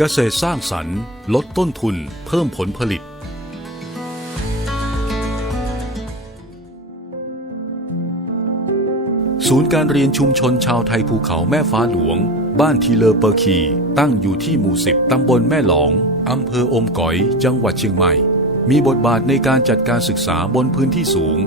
เกษตรสร้างสรรค์ ลดต้นทุน เพิ่มผลผลิต ศูนย์การเรียนชุมชนชาวไทยภูเขาแม่ฟ้าหลวง บ้านทีเลอเปอร์คี ตั้งอยู่ที่หมู่สิบตำบลแม่หลอง อำเภออมก๋อย จังหวัดเชียงใหม่ มีบทบาทในการจัดการศึกษาบนพื้นที่สูง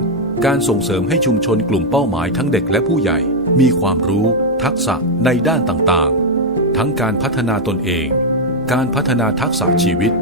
การส่งเสริมให้ชุมชนกลุ่มเป้าหมายทั้งเด็กและผู้ใหญ่ มีความรู้ ทักษะในด้านต่างๆทั้งการพัฒนาตนเอง การพัฒนาทักษะชีวิต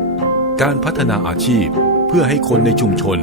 การพัฒนาอาชีพ เพื่อให้คนในชุมชน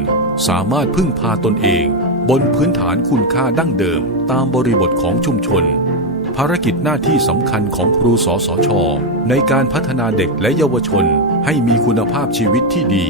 สามารถพึ่งพาตนเอง บนพื้นฐานคุณค่าดั้งเดิม ตามบริบทของชุมชน ภารกิจหน้าที่สำคัญของครูสสช ในการพัฒนาเด็กและเยาวชนให้มีคุณภาพชีวิตที่ดี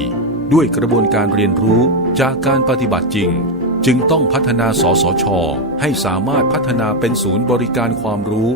ด้วยกระบวนการเรียนรู้จากการปฏิบัติจริง จึงต้องพัฒนาสสช ให้สามารถพัฒนาเป็นศูนย์บริการความรู้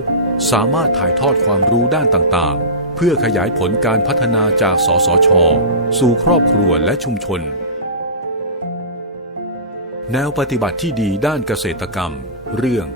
สามารถถ่ายทอดความรู้ด้านต่างๆ พื่อขยายผลการพัฒนาจากสสช สู่ครอบครัวและชุมชน แนวปฏิบัติที่ดีด้านเกษตรกรรม เรื่อง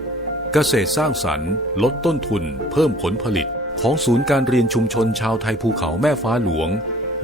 เกษตรสร้างสรรค์ ลดต้นทุน เพิ่มผลผลิต ของศูนย์การเรียนชุมชนชาวไทยภูเขาแม่ฟ้าหลวง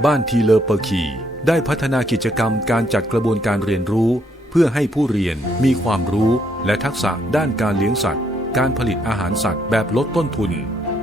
บ้านทีเลอเปอร์คี ได้พัฒนากิจกรรมการจัดกระบวนการเรียนรู้ เพื่อให้ผู้เรียนมีความรู้และทักษะด้านการเลี้ยงสัตว์ การผลิตอาหารสัตว์แบบลดต้นทุน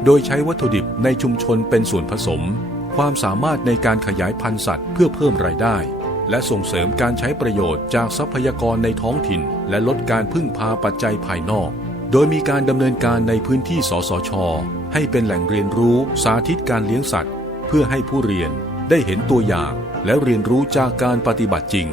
โดยใช้วัตถุดิบในชุมชนเป็นส่วนผสม ความสามารถในการขยายพันธุ์สัตว์เพื่อเพิ่มรายได้ และส่งเสริมการใช้ประโยชน์จากทรัพยากรในท้องถิ่น และลดการพึ่งพาปัจจัยภายนอก โดยมีการดำเนินการในพื้นที่สสช ให้เป็นแหล่งเรียนรู้สาธิตการเลี้ยงสัตว์ เพื่อให้ผู้เรียนได้เห็นตัวอย่างและเรียนรู้จากการปฏิบัติจริง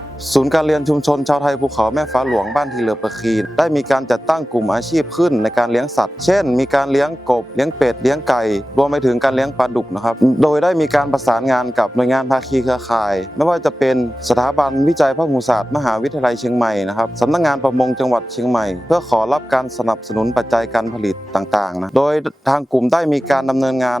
ศูนย์การเรียนชุมชนชาวไทยภูเขาแม่ฟ้าหลวงบ้านทีเลอประคีนได้มีการจัดตั้งกลุ่มอาชีพขึ้นในการเลี้ยงสัตว์ เช่น มีการเลี้ยงกบเลี้ยงเป็ดเลี้ยงไก่รวมไปถึงการเลี้ยงปลาดุกนะครับ โดยได้มีการประสานงานกับหน่วยงานภาคีเครือข่าย ไม่ว่าจะเป็นสถาบันวิจัยพหุศาสตร์มหาวิทยาลัยเชียงใหม่นะครับสำนักงานประมงจังหวัดเชียงใหม่ เพื่อขอรับการสนับสนุนปัจจัยการผลิตต่างๆนะโดยทางกลุ่มได้มีการดำเนินงาน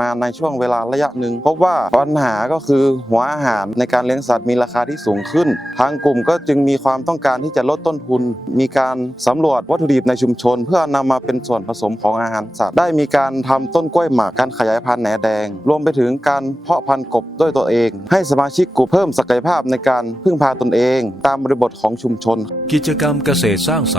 มาในช่วงเวลาระยะหนึ่งพบว่าปัญหาก็คือหัวอาหารในการเลี้ยงสัตว์มีราคาที่สูงขึ้นทางกลุ่มก็จึงมีความต้องการที่จะลดต้นทุน มีการสำรวจวัตถุดิบในชุมชน เพื่อนำมาเป็นส่วนผสมของอาหารสัตว์ ได้มีการทำต้นกล้วยหมากการขยายพันธุ์แหนแดง รวมไปถึงการเพาะพันธุ์กบด้วยตัวเอง ให้สมาชิกกลุ่มเพิ่มศักยภาพในการพึ่งพาตนเอง ตามบริบทของชุมชน กิจกรรมเกษตรสร้างส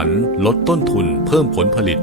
รรค์ ลดต้นทุน เพิ่มผลผลิต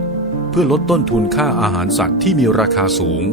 เพื่อลดต้นทุนค่าอาหารสัตว์ที่มีราคาสูง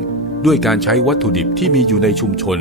ด้วยการใช้วัตถุดิบที่มีอยู่ในชุมชน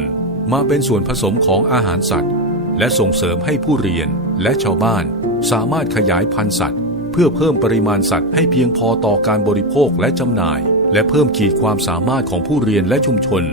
มาเป็นส่วนผสมของอาหารสัตว์ และส่งเสริมให้ผู้เรียนและชาวบ้านสามารถขยายพันธุ์สัตว์ เพื่อเพิ่มปริมาณสัตว์ให้เพียงพอต่อการบริโภคและจำหน่าย และเพิ่มขีดความสามารถของผู้เรียนและชุมชน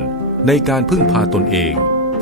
ในการพึ่งพาตนเอง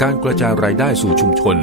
การกระจายรายได้สู่ชุมชน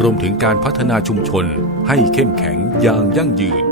รวมถึงการพัฒนาชุมชนให้เข้มแข็งอย่างยั่งยืน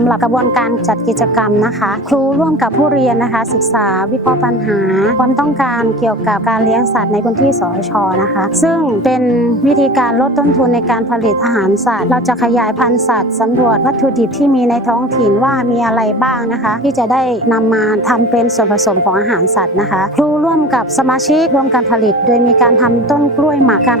ำหรับกระบวนการจัดกิจกรรมนะคะ ครูร่วมกับผู้เรียนนะคะ ศึกษาวิเคราะห์ปัญหา ความต้องการเกี่ยวกับการเลี้ยงสัตว์ในพื้นที่สอชนะคะ ซึ่งเป็นวิธีการลดต้นทุนในการผลิตอาหารสัตว์ เราจะขยายพันธุ์สัตว์สำรวจวัตถุดิบที่มีในท้องถิ่นว่ามีอะไรบ้างนะคะ ที่จะได้นำมาทำเป็นส่วนผสมของอาหารสัตว์นะคะ ครูร่วมกับสมาชิกร่วมการผลิต โดยมีการทำต้นกล้วยหมักการ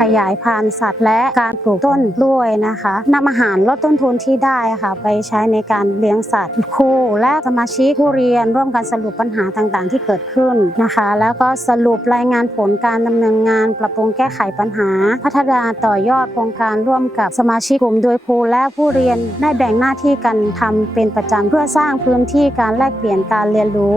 ขยายพันธุ์สัตว์ และการปลูกต้นกล้วยนะคะนำอาหารลดต้นทุนที่ได้ค่ะ ไปใช้ในการเลี้ยงสัตว์ครูและสมาชิกผู้เรียน ร่วมกันสรุปปัญหาต่างๆ ที่เกิดขึ้นนะคะ แล้วก็สรุปรายงานผลการดำเนินงาน ปรับปรุงแก้ไขปัญหา พัฒนาต่อยอดโครงการร่วมกับสมาชิกกลุ่มโดยครูและผู้เรียนได้แบ่งหน้าที่กันทำเป็นประจำเพื่อสร้างพื้นที่การแลกเปลี่ยนการเรียนรู้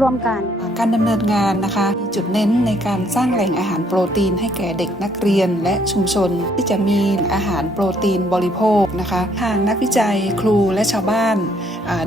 ร่วมกัน การดำเนินงานนะคะมีจุดเน้นในการสร้างแหล่งอาหารโปรตีนให้แก่เด็กนักเรียนและชุมชน ที่จะมีอาหารโปรตีนบริโภคนะคะ ทางนักวิจัยครูและชาวบ้าน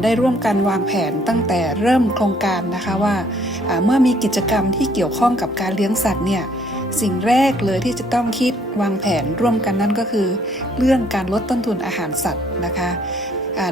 ได้ร่วมกันวางแผนตั้งแต่เริ่มโครงการนะคะว่าเมื่อมีกิจกรรมที่เกี่ยวข้องกับการเลี้ยงสัตว์เนี่ยสิ่งแรกเลยที่จะต้องคิดวางแผนร่วมกันนั่นก็คือ เรื่องการลดต้นทุนอาหารสัตว์นะคะ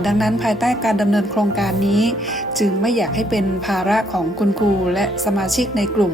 ดังนั้นภายใต้การดำเนินโครงการนี้ จึงไม่อยากให้เป็นภาระของคุณครูและสมาชิกในกลุ่ม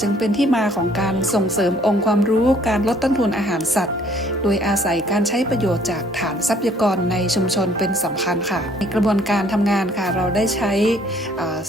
จึงเป็นที่มาของการส่งเสริมองค์ความรู้การลดต้นทุนอาหารสัตว์ โดยอาศัยการใช้ประโยชน์จากฐานทรัพยากรในชุมชนเป็นสำคัญค่ะ ในกระบวนการทำงานค่ะเราได้ใช้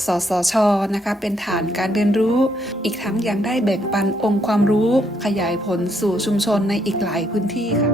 สสชนะคะเป็นฐานการเรียนรู้ อีกทั้งยังได้แบ่งปันองค์ความรู้ ขยายผลสู่ชุมชนในอีกหลายพื้นที่ค่ะ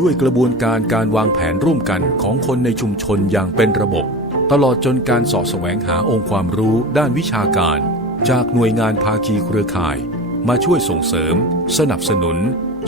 ด้วยกระบวนการการวางแผนร่วมกันของคนในชุมชนอย่างเป็นระบบ ตลอดจนการสาะแสวงหาองค์ความรู้ด้านวิชาการ จากหน่วยงานภาคีเครือข่าย มาช่วยส่งเสริม สนับสนุน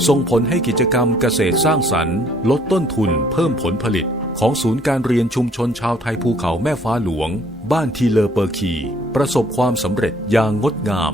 ส่งผลให้กิจกรรมเกษตรสร้างสรรค์ ลดต้นทุน เพิ่มผลผลิต ของศูนย์การเรียนชุมชนชาวไทยภูเขาแม่ฟ้าหลวง บ้านทีเลอเปอร์คี ประสบความสำเร็จอย่างงดงาม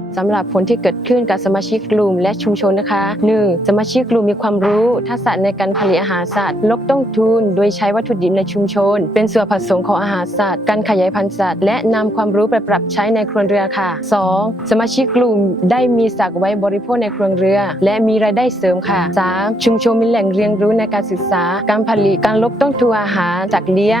สำหรับผลที่เกิดขึ้นกับสมาชิกกลุ่มและชุมชนนะคะ 1. สมาชิกกลุ่มมีความรู้ทักษะในการผลิตอาหารสัตว์ลดต้นทุน โดยใช้วัตถุดิบในชุมชน เป็นส่วนผสมของอาหารสัตว์ การขยายพันธุ์สัตว์ และนำความรู้ไปปรับใช้ในครัวเรือนค่ะ 2. สมาชิกกลุ่มได้มีสักไว้บริโภคในครัวเรือนและมีรายได้เสริมค่ะ 3. ชุมชนมีแหล่งเรียนรู้ในการศึกษา การผลิตการลดต้นทุนอาหารจากเลี้ยง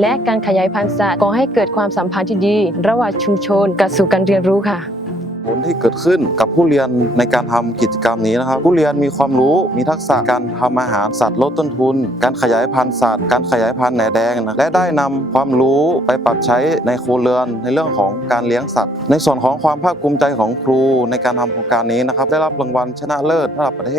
และการขยายพันธุ์สัตว์ก่อให้เกิดความสัมพันธ์ที่ดี ระหว่างชุมชนกับสู่การเรียนรู้ค่ะ ผลที่เกิดขึ้นกับผู้เรียนในการทำกิจกรรมนี้นะครับ ผู้เรียนมีความรู้มีทักษะการทำอาหารสัตว์ลดต้นทุน การขยายพันธุ์สัตว์ การขยายพันธุ์แหนแดงนะและได้นำความรู้ไปปรับใช้ในครัวเรือนในเรื่องของการเลี้ยงสัตว์ ในส่วนของความภาคภูมิใจของครูในการทำโครงการนี้นะครับ ได้รับรางวัลชนะเลิศระดับประเท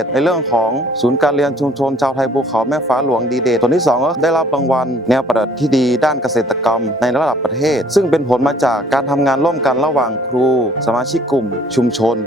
ศ ในเรื่องของศูนย์การเรียนชุมชนชาวไทยภูเขาแม่ฟ้าหลวงดีเด่นส่วนที่สองก็ได้รับรางวัลแนวปฏิบัติที่ดีด้านเกษตรกรรมในระดับประเทศ ซึ่งเป็นผลมาจากการทำงานร่วมกันระหว่างครู สมาชิกกลุ่มชุมชน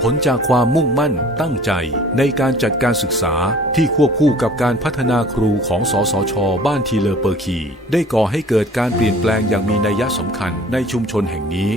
ผลจากความมุ่งมั่นตั้งใจในการจัดการศึกษาที่ควบคู่กับการพัฒนาครูของสสช บ้านทีเลอเปอร์คี ได้ก่อให้เกิดการเปลี่ยนแปลงอย่างมีนัยสำคัญในชุมชนแห่งนี้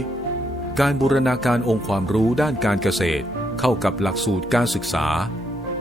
การบูรณาการองค์ความรู้ด้านการเกษตร เข้ากับหลักสูตรการศึกษา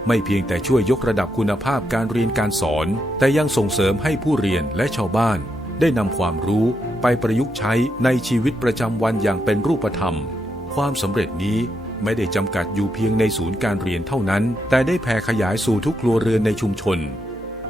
ไม่เพียงแต่ช่วยยกระดับคุณภาพการเรียนการสอน แต่ยังส่งเสริมให้ผู้เรียนและชาวบ้าน ได้นำความรู้ไปประยุกต์ใช้ในชีวิตประจำวันอย่างเป็นรูปธรรม ความสำเร็จนี้ไม่ได้จำกัดอยู่เพียงในศูนย์การเรียนเท่านั้น แต่ได้แผ่ขยายสู่ทุกครัวเรือนในชุมชน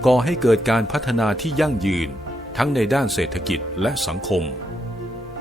ก่อให้เกิดการพัฒนาที่ยั่งยืน ทั้งในด้านเศรษฐกิจและสังคม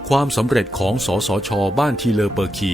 ความสำเร็จของสสช บ้านทีเลอเปอร์คี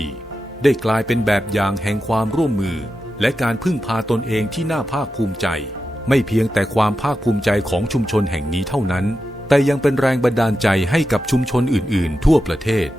ได้กลายเป็นแบบอย่างแห่งความร่วมมือ และการพึ่งพาตนเองที่น่าภาคภูมิใจ ไม่เพียงแต่ความภาคภูมิใจของชุมชนแห่งนี้เท่านั้น แต่ยังเป็นแรงบันดาลใจให้กับชุมชนอื่น ๆ ทั่วประเทศ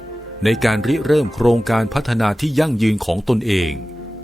ในการริเริ่มโครงการพัฒนาที่ยั่งยืนของตนเอง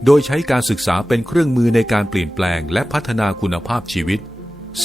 โดยใช้การศึกษาเป็นเครื่องมือในการเปลี่ยนแปลงและพัฒนาคุณภาพชีวิต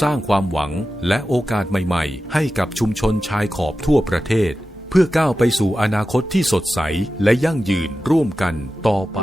สร้างความหวังและโอกาสใหม่ ๆ ให้กับชุมชนชายขอบทั่วประเทศ เพื่อก้าวไปสู่อนาคตที่สดใสและยั่งยืนร่วมกันต่อไป